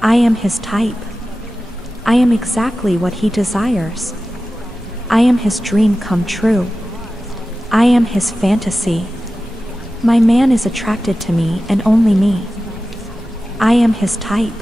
I am his type. I am exactly what he desires. I am his dream come true. I am his fantasy. My man is attracted to me and only me. I am his type.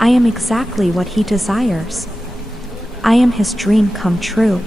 I am exactly what he desires. I am his dream come true.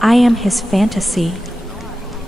I am his fantasy.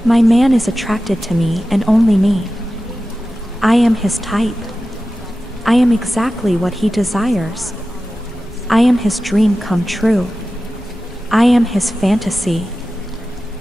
My man is attracted to me and only me. I am his type. I am exactly what he desires. I am his dream come true. I am his fantasy.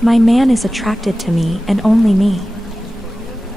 My man is attracted to me and only me.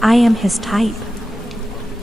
I am his type.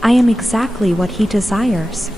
I am exactly what he desires.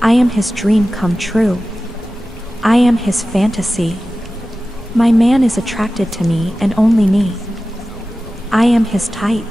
I am his dream come true. I am his fantasy. My man is attracted to me and only me. I am his type.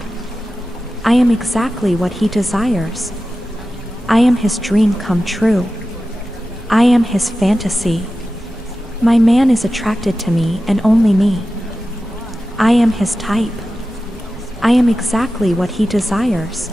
I am exactly what he desires. I am his dream come true. I am his fantasy. My man is attracted to me and only me. I am his type. I am exactly what he desires.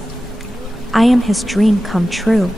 I am his dream come true.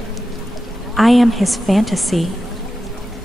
I am his fantasy.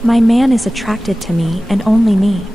My man is attracted to me and only me.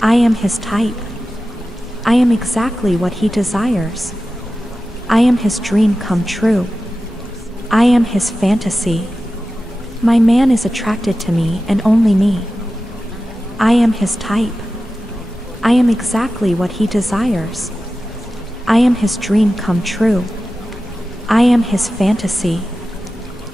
I am his type. I am exactly what he desires. I am his dream come true. I am his fantasy. My man is attracted to me and only me. I am his type. I am exactly what he desires. I am his dream come true. I am his fantasy.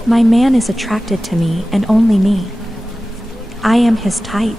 My man is attracted to me and only me. I am his type.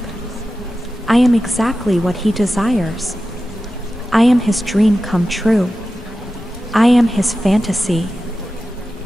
I am exactly what he desires. I am his dream come true. I am his fantasy.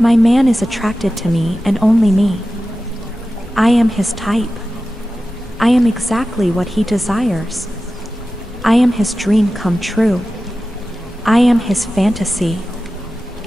My man is attracted to me and only me. I am his type. I am exactly what he desires. I am his dream come true. I am his fantasy.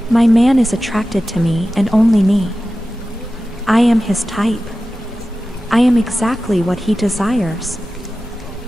My man is attracted to me and only me. I am his type. I am exactly what he desires.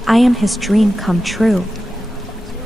I am his dream come true.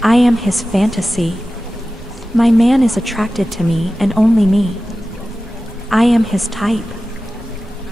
I am his fantasy. My man is attracted to me and only me. I am his type.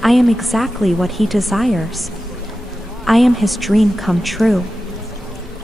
I am exactly what he desires. I am his dream come true.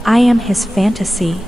I am his fantasy.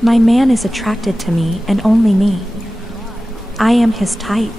My man is attracted to me and only me. I am his type.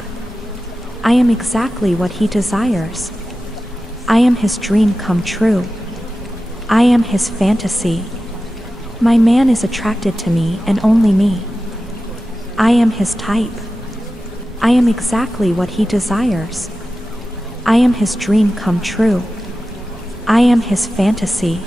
I am exactly what he desires. I am his dream come true. I am his fantasy. My man is attracted to me and only me. I am his type. I am exactly what he desires. I am his dream come true. I am his fantasy.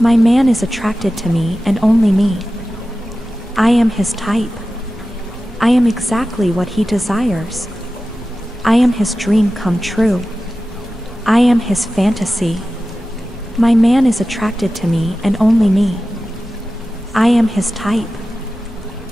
My man is attracted to me and only me. I am his type. I am exactly what he desires. I am his dream come true. I am his fantasy. My man is attracted to me and only me. I am his type.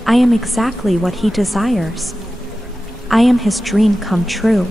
I am exactly what he desires. I am his dream come true.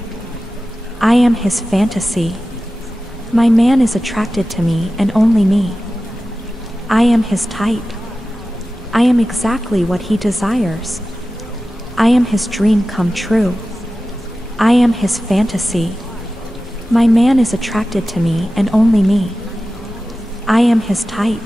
I am his fantasy. My man is attracted to me and only me. I am his type. I am exactly what he desires. I am his dream come true. I am his fantasy. My man is attracted to me and only me. I am his type.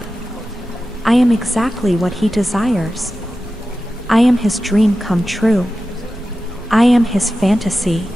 I am exactly what he desires. I am his dream come true. I am his fantasy.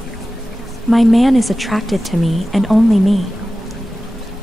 My man is attracted to me and only me.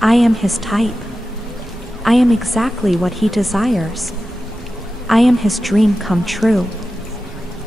I am his type. I am exactly what he desires. I am his dream come true.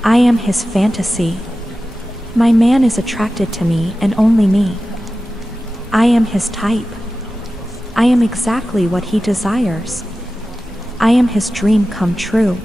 I am his fantasy. My man is attracted to me and only me. I am his type. I am exactly what he desires. I am his dream come true.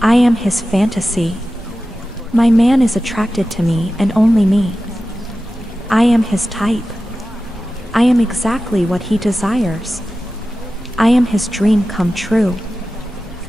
I am his fantasy. My man is attracted to me and only me. I am his type. I am exactly what he desires. I am his dream come true.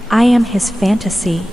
I am his fantasy.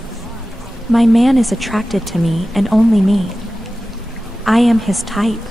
My man is attracted to me and only me. I am his type.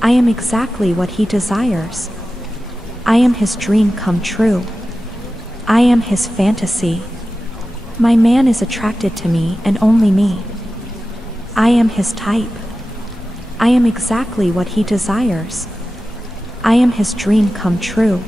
I am exactly what he desires. I am his dream come true. I am his fantasy. My man is attracted to me and only me. I am his type. I am exactly what he desires. I am his dream come true.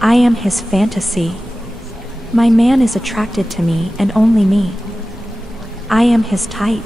I am his fantasy. My man is attracted to me and only me. I am his type.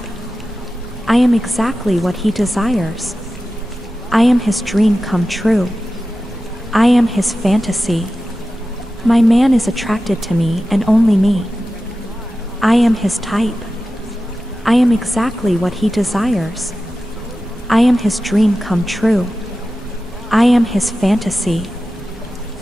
I am exactly what he desires. I am his dream come true. I am his fantasy. My man is attracted to me and only me. I am his type. I am exactly what he desires. I am his dream come true. I am his fantasy.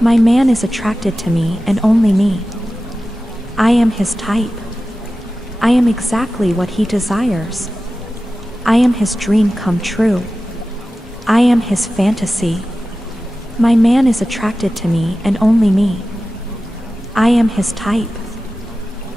My man is attracted to me and only me. I am his type. I am exactly what he desires. I am his dream come true. I am his fantasy. My man is attracted to me and only me. I am his type.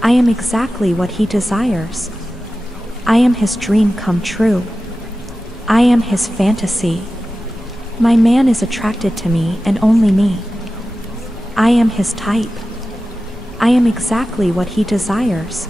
I am exactly what he desires. I am his dream come true. I am his fantasy. My man is attracted to me and only me. I am his type. I am exactly what he desires.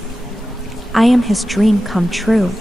I am his dream come true.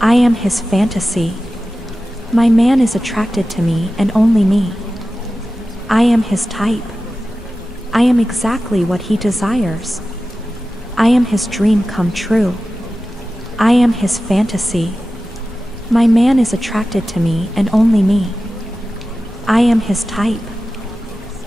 I am his fantasy. My man is attracted to me and only me. I am his type. I am exactly what he desires. I am his dream come true. I am his fantasy. My man is attracted to me and only me. I am his type.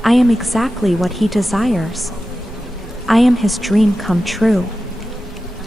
I am exactly what he desires. I am his dream come true.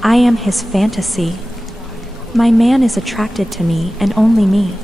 I am his fantasy. My man is attracted to me and only me.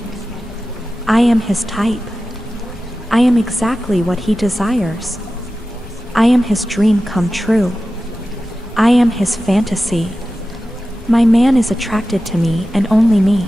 I am his type. I am exactly what he desires. I am his dream come true. I am his fantasy. My man is attracted to me and only me.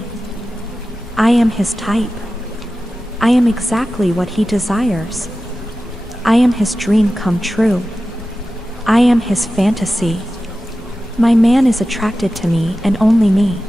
I am his type. I am exactly what he desires. I am his dream come true. I am his fantasy. My man is attracted to me and only me.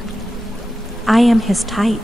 I am his type.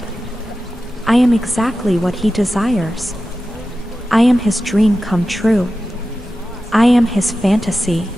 I am exactly what he desires. I am his dream come true. I am his fantasy.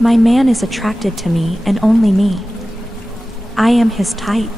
My man is attracted to me and only me. I am his type.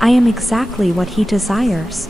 I am exactly what he desires.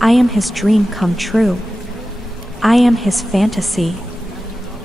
I am his dream come true. I am his fantasy.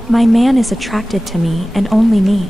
My man is attracted to me and only me.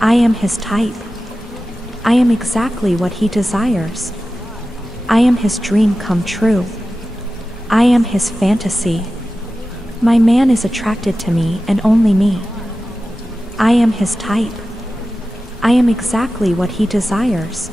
I am his type. I am exactly what he desires. I am his dream come true. I am his fantasy. My man is attracted to me and only me. I am his type. I am exactly what he desires.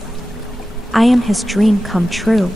I am his dream come true.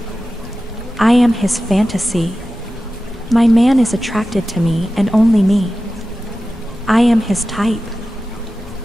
I am his fantasy. My man is attracted to me and only me. I am his type.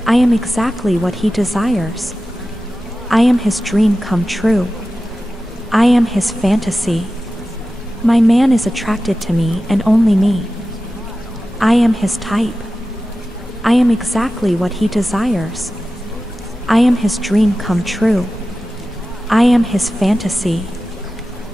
I am exactly what he desires. I am his dream come true. I am his fantasy. My man is attracted to me and only me. I am his type. I am exactly what he desires. I am his dream come true. I am his fantasy.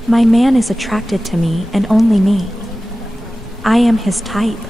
My man is attracted to me and only me. I am his type.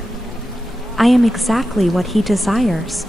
I am exactly what he desires.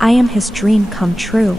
I am his dream come true.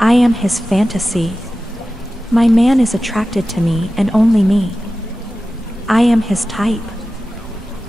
I am his fantasy. My man is attracted to me and only me. I am his type.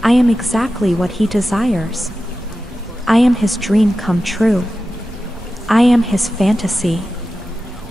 I am exactly what he desires. I am his dream come true. I am his fantasy.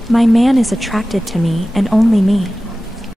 My man is attracted to me and only me.